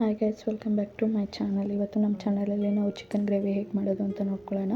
Hi guys welcome back to my channel ಇವತ್ತು ನಮ್ಮ ಚಾನಲಲ್ಲಿ ನಾವು ಚಿಕನ್ ಗ್ರೇವಿ ಹೇಗೆ ಮಾಡೋದು ಅಂತ ನೋಡ್ಕೊಳ್ಳೋಣ.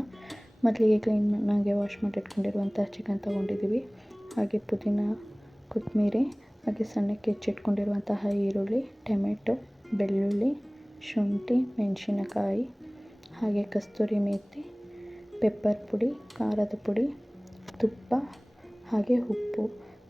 ಮೊದಲಿಗೆ ಕ್ಲೀನ್ ನನಗೆ ವಾಶ್ ಮಾಡಿ ಇಟ್ಕೊಂಡಿರುವಂಥ ಚಿಕನ್ ತೊಗೊಂಡಿದ್ದೀವಿ ಹಾಗೆ ಪುದೀನ ಕೊತ್ತಂಬರಿ ಹಾಗೆ ಸಣ್ಣಕ್ಕೆ ಹೆಚ್ಚಿಟ್ಕೊಂಡಿರುವಂತಹ ಈರುಳ್ಳಿ, ಟೊಮೆಟೊ, ಬೆಳ್ಳುಳ್ಳಿ, ಶುಂಠಿ, ಮೆಣಸಿನಕಾಯಿ, ಹಾಗೆ ಕಸ್ತೂರಿ ಮೇಥಿ ಪೆಪ್ಪರ್ ಪುಡಿ, ಖಾರದ ಪುಡಿ, ತುಪ್ಪ, ಹಾಗೆ ಉಪ್ಪು.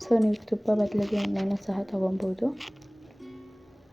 ಸೊ ನೀವು ತುಪ್ಪ ಬದಲಿಗೆ ಎಣ್ಣೆನೂ ಸಹ ತೊಗೊಬೋದು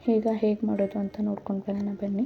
ಈಗ ಹೇಗೆ ಮಾಡೋದು ಅಂತ ನೋಡ್ಕೊಂಡು ಬರೋಣ, ಬನ್ನಿ.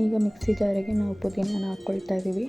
ಈಗ ಮಿಕ್ಸಿ ಜಾರಿಗೆ ನಾವು ಪುದೀನ ಹಾಕ್ಕೊಳ್ತಾ ಇದ್ದೀವಿ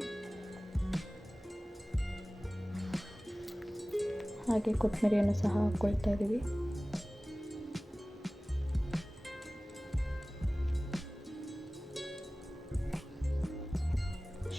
ಹಾಗೆ ಕೊತ್ತಂಬರಿಯನ್ನು ಸಹ ಹಾಕ್ಕೊಳ್ತಾ ಇದ್ದೀವಿ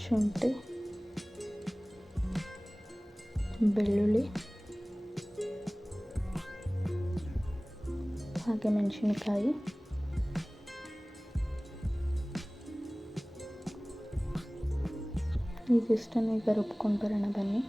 ಶುಂಠಿ, ಬೆಳ್ಳುಳ್ಳಿ ಹಾಗೆ ಮೆಣಸಿನಕಾಯಿ. ಇದಿಷ್ಟನ್ನು ಈಗ ರುಬ್ಕೊಂಡು ಬರೋಣ ಬನ್ನಿ.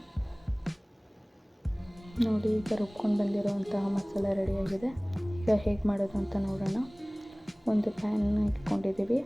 ನೋಡಿ, ಈಗ ರುಬ್ಕೊಂಡು ಬಂದಿರೋವಂತಹ ಮಸಾಲೆ ರೆಡಿಯಾಗಿದೆ ಈಗ ಹೇಗೆ ಮಾಡೋದು ಅಂತ ನೋಡೋಣ. ಒಂದು ಪ್ಯಾನ್ ಇಟ್ಕೊಂಡಿದ್ದೀವಿ.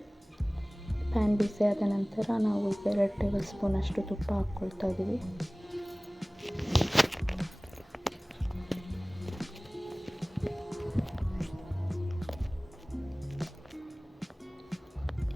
ಪ್ಯಾನ್ ಬಿಸಿ ಆದ ನಂತರ ನಾವು ಈಗ ಎರಡು ಟೇಬಲ್ ಸ್ಪೂನ್ ಅಷ್ಟು ತುಪ್ಪ ಹಾಕ್ಕೊಳ್ತಾ ಇದ್ದೀವಿ.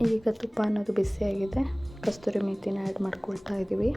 ಈಗ ತುಪ್ಪ ಅನ್ನೋದು ಬಿಸಿಯಾಗಿದೆ. ಕಸ್ತೂರಿ ಮೇಥಿನ ಆ್ಯಡ್ ಮಾಡ್ಕೊಳ್ತಾ ಇದ್ದೀವಿ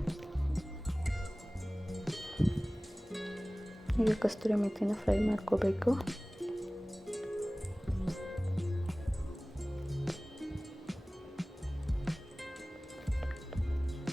ಈಗ ಕಸ್ತೂರಿ ಮೆಥಿನ ಫ್ರೈ ಮಾಡ್ಕೋಬೇಕು.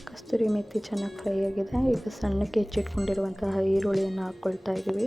ಕಸ್ತೂರಿ ಮೆಥಿ ಚೆನ್ನಾಗಿ ಫ್ರೈ ಆಗಿದೆ. ಈಗ ಸಣ್ಣಕ್ಕೆ ಹೆಚ್ಚಿಟ್ಕೊಂಡಿರುವಂತಹ ಈರುಳ್ಳಿಯನ್ನು ಹಾಕ್ಕೊಳ್ತಾ ಇದ್ದೀವಿ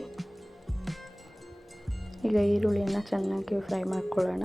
ಈಗ ಈರುಳ್ಳಿಯನ್ನು ಚೆನ್ನಾಗಿ ಫ್ರೈ ಮಾಡ್ಕೊಳ್ಳೋಣ.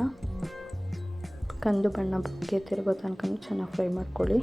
ಕಂದು ಬಣ್ಣ ಬಗ್ಗೆ ತಿರುಗೋ ತನಕ ಚೆನ್ನಾಗಿ ಫ್ರೈ ಮಾಡ್ಕೊಳ್ಳಿ.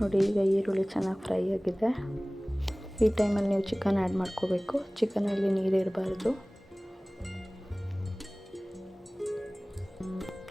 ನೋಡಿ, ಈಗ ಈರುಳ್ಳಿ ಚೆನ್ನಾಗಿ ಫ್ರೈ ಆಗಿದೆ. ಈ ಟೈಮಲ್ಲಿ ನೀವು ಚಿಕನ್ ಆ್ಯಡ್ ಮಾಡ್ಕೋಬೇಕು. ಚಿಕನಲ್ಲಿ ನೀರಿರಬಾರ್ದು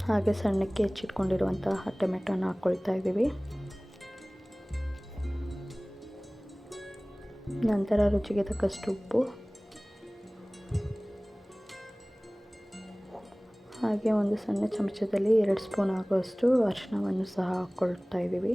ಹಾಗೆ ಸಣ್ಣಕ್ಕೆ ಹೆಚ್ಚಿಟ್ಕೊಂಡಿರುವಂತಹ ಟೊಮೆಟೊನ ಹಾಕ್ಕೊಳ್ತಾ ಇದ್ದೀವಿ. ನಂತರ ರುಚಿಗೆ ತಕ್ಕಷ್ಟು ಉಪ್ಪು. ಹಾಗೆ ಒಂದು ಸಣ್ಣ ಚಮಚದಲ್ಲಿ ಎರಡು ಸ್ಪೂನ್ ಆಗುವಷ್ಟು ಅರಿಶಿನವನ್ನು ಸಹ ಹಾಕ್ಕೊಳ್ತಾ ಇದ್ದೀವಿ.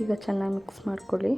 ಈಗ ಚೆನ್ನಾಗಿ ಮಿಕ್ಸ್ ಮಾಡ್ಕೊಳ್ಳಿ.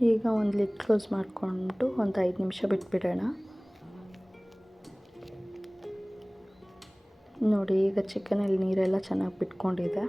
ಈಗ ಒಂದು ಲಿಡ್ ಕ್ಲೋಸ್ ಮಾಡಿಕೊಂಡು ಒಂದು ಐದು ನಿಮಿಷ ಬಿಟ್ಬಿಡೋಣ. ನೋಡಿ, ಈಗ ಚಿಕನಲ್ಲಿ ನೀರೆಲ್ಲ ಚೆನ್ನಾಗಿ ಬಿಟ್ಕೊಂಡಿದೆ.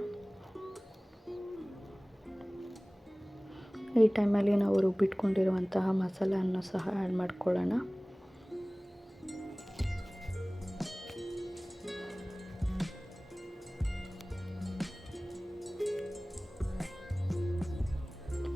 ಈ ಟೈಮಲ್ಲಿ ನಾವು ರುಬ್ಬಿಟ್ಕೊಂಡಿರುವಂತಹ ಮಸಾಲೆಯನ್ನು ಸಹ ಆ್ಯಡ್ ಮಾಡ್ಕೊಳ್ಳೋಣ.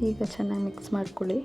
ಈಗ ಚೆನ್ನಾಗಿ ಮಿಕ್ಸ್ ಮಾಡ್ಕೊಳ್ಳಿ.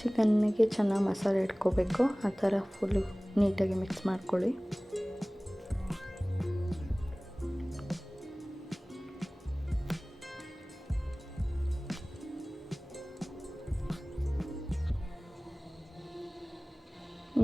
ಚಿಕನ್ನಿಗೆ ಚೆನ್ನಾಗಿ ಮಸಾಲೆ ಇಟ್ಕೋಬೇಕು. ಆ ಥರ ಫುಲ್ಲು ನೀಟಾಗಿ ಮಿಕ್ಸ್ ಮಾಡ್ಕೊಳ್ಳಿ.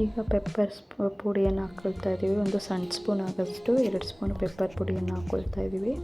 ಈಗ ಪೆಪ್ಪರ್ ಪುಡಿಯನ್ನು ಹಾಕ್ಕೊಳ್ತಾ ಇದ್ದೀವಿ. ಒಂದು ಸಣ್ಣ ಸ್ಪೂನ್ ಆಗೋಷ್ಟು, ಎರಡು ಸ್ಪೂನ್ ಪೆಪ್ಪರ್ ಪುಡಿಯನ್ನು ಹಾಕ್ಕೊಳ್ತಾ ಇದ್ದೀವಿ.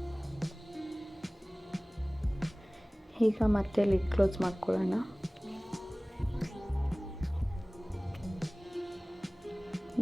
ಈಗ ಮತ್ತೆ ಲಿಡ್ ಕ್ಲೋಸ್ ಮಾಡ್ಕೊಳ್ಳೋಣ.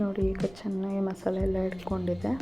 ನೋಡಿ, ಈಗ ಚೆನ್ನಾಗಿ ಮಸಾಲೆ ಎಲ್ಲ ಇಟ್ಕೊಂಡಿದೆ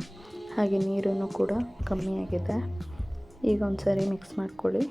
ಹಾಗೆ ನೀರೂ ಕೂಡ ಕಮ್ಮಿಯಾಗಿದೆ ಈಗ ಒಂದು ಸರಿ ಮಿಕ್ಸ್ ಮಾಡ್ಕೊಳ್ಳಿ.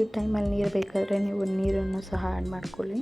ಈ ಟೈಮಲ್ಲಿ ನೀರು ಬೇಕಾದರೆ ನೀವು ನೀರನ್ನು ಸಹ ಆ್ಯಡ್ ಮಾಡ್ಕೊಳ್ಳಿ.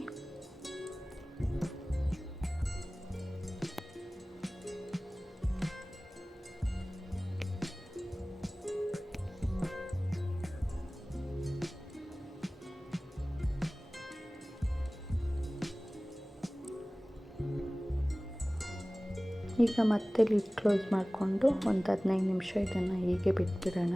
ಈಗ ಮತ್ತೆ ಲಿಡ್ ಕ್ಲೋಸ್ ಮಾಡಿಕೊಂಡು ಒಂದು ಹದಿನೈದು ನಿಮಿಷ ಇದನ್ನು ಹೀಗೆ ಬಿಟ್ಬಿಡೋಣ.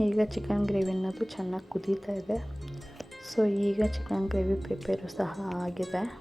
ಈಗ ಚಿಕನ್ ಗ್ರೇವಿ ಅನ್ನೋದು ಚೆನ್ನಾಗಿ ಕುದೀತಾ ಇದೆ. ಸೊ ಈಗ ಚಿಕನ್ ಗ್ರೇವಿ ಪ್ರಿಪೇರು ಸಹ ಆಗಿದೆ.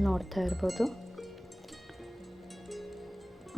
ನೋಡ್ತಾ ಇರ್ಬೋದು.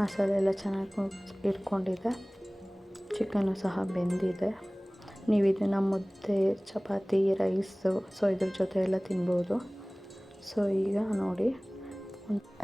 ಮಸಾಲೆ ಎಲ್ಲ ಚೆನ್ನಾಗಿ ಇಟ್ಕೊಂಡಿದೆ ಚಿಕನ್ನು ಸಹ ಬೆಂದಿದೆ. ನೀವು ಇದನ್ನು ಮುದ್ದೆ, ಚಪಾತಿ ರೈಸು ಸೊ ಇದ್ರ ಜೊತೆ ಎಲ್ಲ ತಿನ್ಬೋದು. ಸೊ ಈಗ ನೋಡಿ.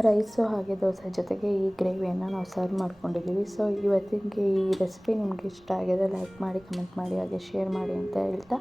ರೈಸು ಹಾಗೆ ದೋಸೆ ಜೊತೆಗೆ ಈ ಗ್ರೇವಿಯನ್ನು ನಾವು ಸರ್ವ್ ಮಾಡ್ಕೊಂಡಿದ್ದೀವಿ. ಸೊ ಇವತ್ತಿಗೆ ಈ ರೆಸಿಪಿ ನಿಮಗೆ ಇಷ್ಟ ಆಗಿದೆ ಲೈಕ್ ಮಾಡಿ ಕಮೆಂಟ್ ಮಾಡಿ, ಹಾಗೆ ಶೇರ್ ಮಾಡಿ ಅಂತ ಹೇಳ್ತಾ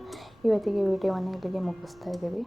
ಇವತ್ತಿಗೆ ವಿಡಿಯೋವನ್ನು ಇಲ್ಲಿಗೆ ಮುಗಿಸ್ತಾ ಇದ್ದೀವಿ.